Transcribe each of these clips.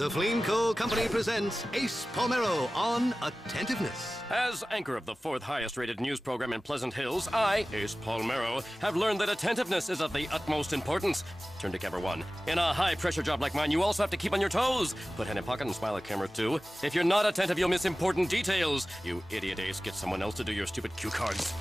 The Fleemco Company presents Ace Palmero on Attentiveness. As anchor of the fourth highest rated news program in Pleasant Hills, I, Ace Palmero, have learned that attentiveness is of the utmost importance. Turn to camera one. In a high pressure job like mine, you also have to keep on your toes. Put hand in pocket and smile at camera two. If you're not attentive, you'll miss important details. You idiot Ace, get someone else to do your stupid cue cards.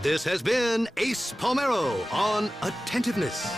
This has been Ace Palmero on Attentiveness.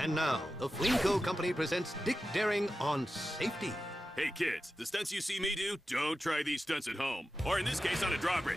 And now, the Fleemco Company presents Dick Daring on Safety. Hey kids, the stunts you see me do, don't try these stunts at home. Or in this case, on a drawbridge.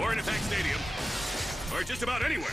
Or in a packed stadium. Or just about anywhere.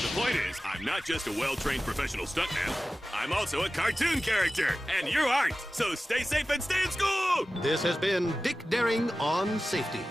The point is, I'm not just a well-trained professional stuntman. I'm also a cartoon character, and you aren't. So stay safe and stay in school! This has been Dick Daring on Safety.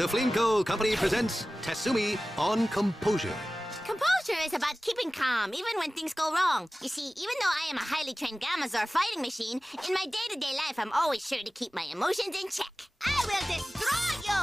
The Fleemco Company presents Tasumi on Composure. Composure is about keeping calm, even when things go wrong. You see, even though I am a highly trained Gamazor fighting machine, in my day-to-day life, I'm always sure to keep my emotions in check. I will destroy you!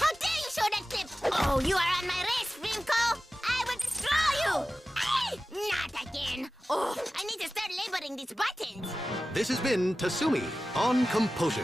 How dare you show that clip? Oh, you are on my wrist, Fleemco! I will destroy you! Hey! Not again! Oh, I need to start labeling these buttons. This has been Tasumi on Composure.